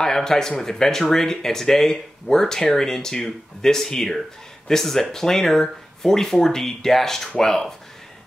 Hi, I'm Tyson with Adventure Rig, and today we're tearing into this heater. This is a Planar 44D-12.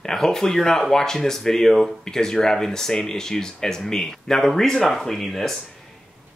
Now hopefully you're not watching this video because you're having the same issues as me. Now the reason I'm cleaning this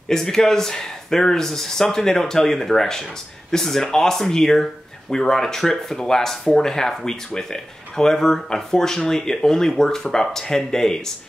is because there's something they don't tell you in the directions. This is an awesome heater. We were on a trip for the last four and a half weeks with it. However, unfortunately, it only worked for about 10 days.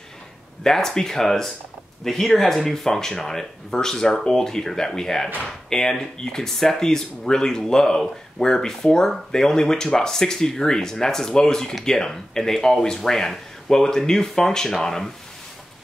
That's because the heater has a new function on it versus our old heater that we had. And you can set these really low, where before they only went to about 60 degrees, and that's as low as you could get them, and they always ran. Well, with the new function on them,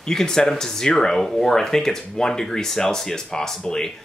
you can set them to zero, or I think it's one degree Celsius possibly.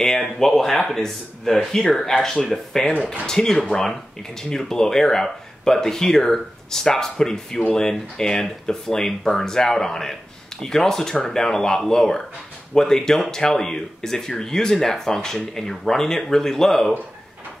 And what will happen is the heater, actually the fan will continue to run and continue to blow air out, but the heater stops putting fuel in and the flame burns out on it. You can also turn them down a lot lower. What they don't tell you is if you're using that function and you're running it really low,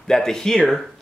that the heater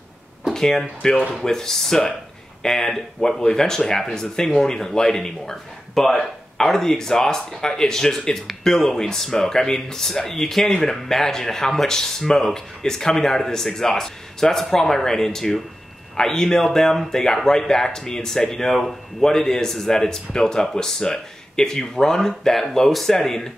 can build with soot. And what will eventually happen is the thing won't even light anymore. But out of the exhaust, uh, it's just, it's billowing smoke. I mean, you can't even imagine how much smoke is coming out of this exhaust. So that's a problem I ran into. I emailed them, they got right back to me and said, you know, what it is is that it's built up with soot if you run that low setting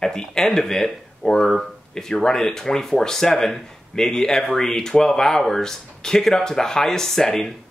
at the end of it, or if you're running it 24 7, maybe every 12 hours, kick it up to the highest setting,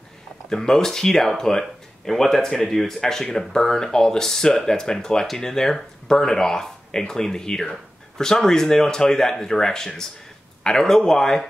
the most heat output, and what that's going to do, it's actually going to burn all the soot that's been collecting in there, burn it off, and clean the heater. For some reason, they don't tell you that in the directions. I don't know why,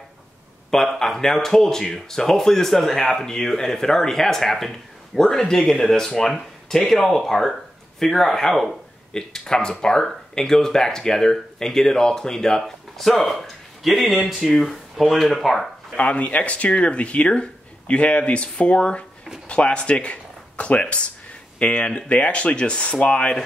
but I've now told you. So hopefully this doesn't happen to you, and if it already has happened, we're going to dig into this one, take it all apart, figure out how it comes apart and goes back together and get it all cleaned up. So, getting into pulling it apart. On the exterior of the heater, you have these four plastic clips and they actually just slide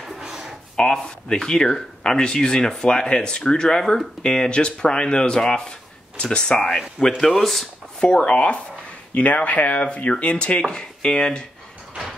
off the heater. I'm just using a flathead screwdriver and just prying those off to the side. With those four off, you now have your intake and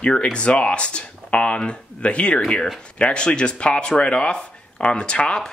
your exhaust on the heater here. It actually just pops right off on the top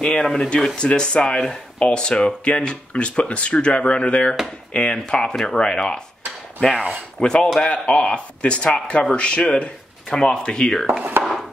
and I'm gonna do it to this side also. Again, I'm just putting the screwdriver under there and popping it right off. Now, with all that off, this top cover should come off the heater.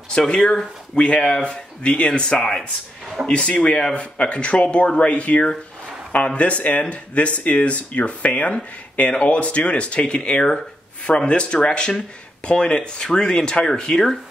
So here we have the insides. You see we have a control board right here. On this end, this is your fan, and all it's doing is taking air from this direction pulling it through the entire heater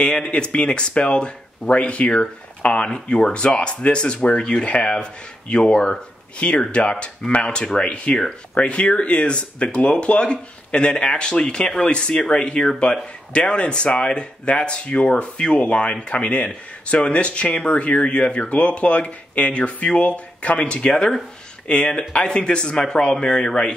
and it's being expelled right here on your exhaust. This is where you'd have your heater duct mounted right here. Right here is the glow plug and then actually you can't really see it right here but down inside that's your fuel line coming in. So in this chamber here you have your glow plug and your fuel coming together and I think this is my problem area right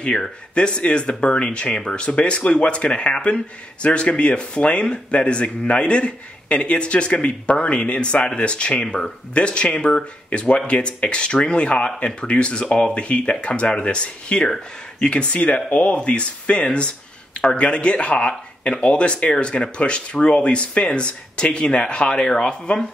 here. This is the burning chamber. So basically what's gonna happen is there's gonna be a flame that is ignited and it's just gonna be burning inside of this chamber. This chamber is what gets extremely hot and produces all of the heat that comes out of this heater. You can see that all of these fins are gonna get hot and all this air is gonna push through all these fins, taking that hot air off of them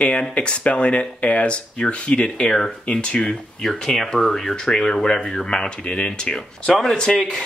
and expelling it as your heated air into your camper or your trailer or whatever you're mounting it into. So I'm gonna take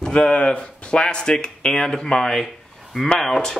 the plastic and my mount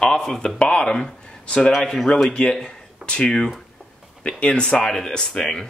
off of the bottom so that I can really get to the inside of this thing.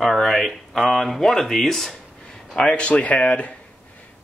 All right, on one of these, I actually had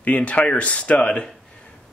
the entire stud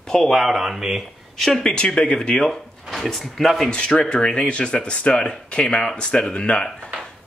pull out on me. Shouldn't be too big of a deal. It's nothing stripped or anything, it's just that the stud came out instead of the nut.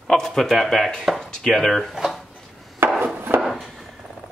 I'll have to put that back together.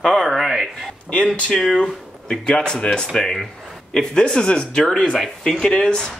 Alright, into the guts of this thing. If this is as dirty as I think it is,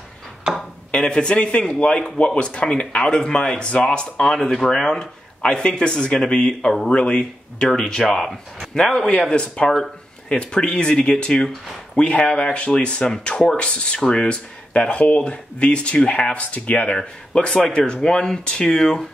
and if it's anything like what was coming out of my exhaust onto the ground, I think this is gonna be a really dirty job. Now that we have this apart, it's pretty easy to get to. We have actually some Torx screws that hold these two halves together. Looks like there's one, two,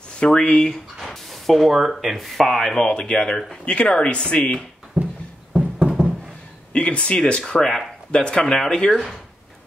three, four, and five all together. You can already see you can see this crap that's coming out of here.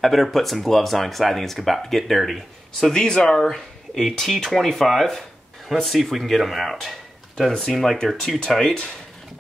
I better put some gloves on because I think it's about to get dirty. So these are a T25. Let's see if we can get them out. Doesn't seem like they're too tight.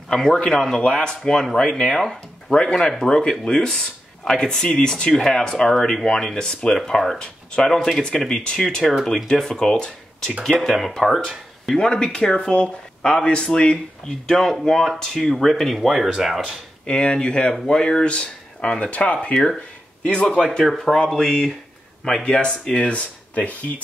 I'm working on the last one right now. Right when I broke it loose, I could see these two halves already wanting to split apart. So I don't think it's gonna be too terribly difficult to get them apart. You wanna be careful. Obviously, you don't want to rip any wires out. And you have wires on the top here. These look like they're probably, my guess is the heat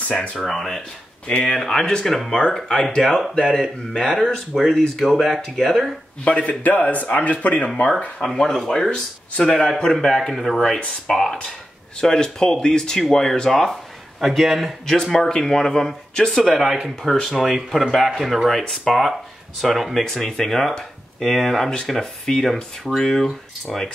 sensor on it. And I'm just gonna mark, I doubt that it matters where these go back together, but if it does, I'm just putting a mark on one of the wires so that I put them back into the right spot. So I just pulled these two wires off. Again, just marking one of them, just so that I can personally put them back in the right spot so I don't mix anything up. And I'm just gonna feed them through like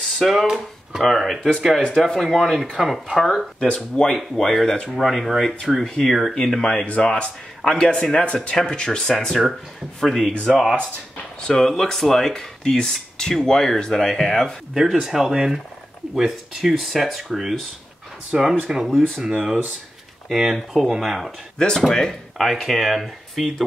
so. All right, this guy is definitely wanting to come apart. This white wire that's running right through here into my exhaust. I'm guessing that's a temperature sensor for the exhaust. So it looks like these two wires that I have, they're just held in with two set screws. So I'm just gonna loosen those and pull them out. This way, I can feed the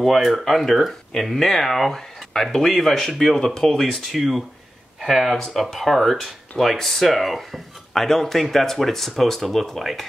wire under, and now I believe I should be able to pull these two halves apart like so. I don't think that's what it's supposed to look like.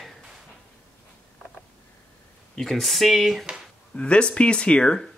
You can see this piece here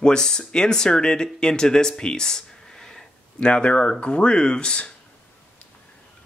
was inserted into this piece. Now there are grooves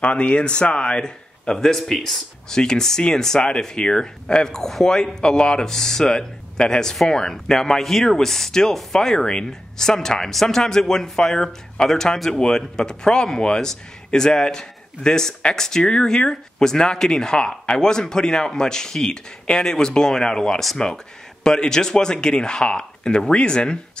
on the inside of this piece. So you can see inside of here, I have quite a lot of soot that has formed. Now my heater was still firing sometimes. Sometimes it wouldn't fire, other times it would, but the problem was is that this exterior here was not getting hot. I wasn't putting out much heat and it was blowing out a lot of smoke, but it just wasn't getting hot. And the reason is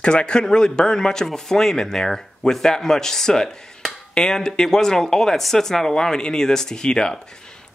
because I couldn't really burn much of a flame in there with that much soot. And it wasn't, all that soot's not allowing any of this to heat up.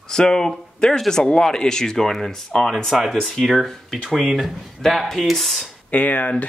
So there's just a lot of issues going on inside this heater between that piece and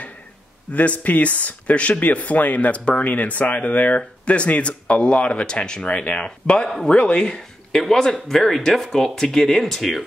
this piece. There should be a flame that's burning inside of there. This needs a lot of attention right now. But really, it wasn't very difficult to get into.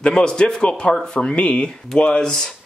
The most difficult part for me was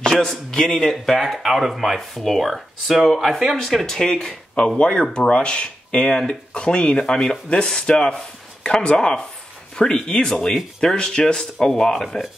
just getting it back out of my floor. So I think I'm just gonna take a wire brush and clean. I mean, this stuff comes off pretty easily. There's just a lot of it.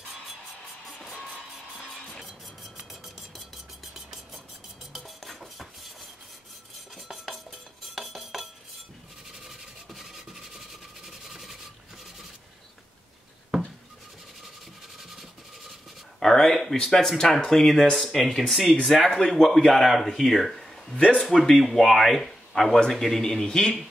All right, we've spent some time cleaning this and you can see exactly what we got out of the heater. This would be why I wasn't getting any heat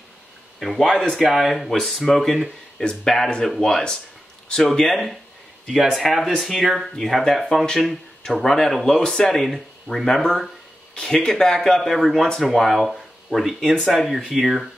and why this guy was smoking as bad as it was. So again, if you guys have this heater, you have that function to run at a low setting, remember, kick it back up every once in a while or the inside of your heater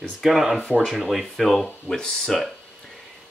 is gonna unfortunately fill with soot.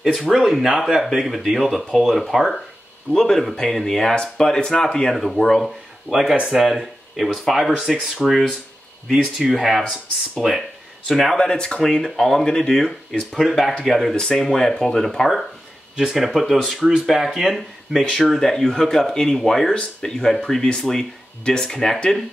It's really not that big of a deal to pull it apart. A little bit of a pain in the ass, but it's not the end of the world. Like I said, it was five or six screws. These two halves split. So now that it's clean, all I'm gonna do is put it back together the same way I pulled it apart. Just gonna put those screws back in, make sure that you hook up any wires that you had previously disconnected,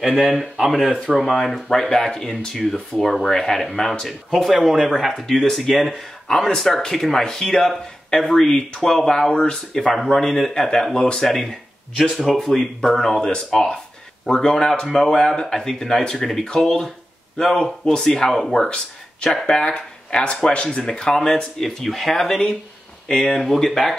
and then I'm gonna throw mine right back into the floor where I had it mounted. Hopefully I won't ever have to do this again. I'm gonna start kicking my heat up every 12 hours if I'm running it at that low setting, just to hopefully burn all this off. We're going out to Moab. I think the nights are gonna be cold. No, we'll see how it works. Check back, ask questions in the comments if you have any, and we'll get back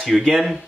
to you. Again,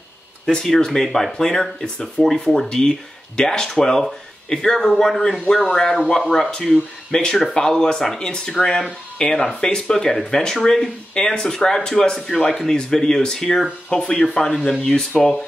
this heater is made by Planar. It's the 44D-12. If you're ever wondering where we're at or what we're up to, make sure to follow us on Instagram and on Facebook at Adventure Rig, and subscribe to us if you're liking these videos here. Hopefully you're finding them useful.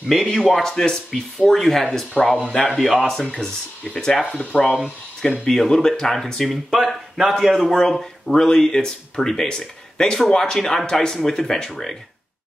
Maybe you watched this before you had this problem. That would be awesome, because if it's after the problem, it's gonna be a little bit time consuming, but not the end of the world. Really, it's pretty basic. Thanks for watching. I'm Tyson with Adventure Rig.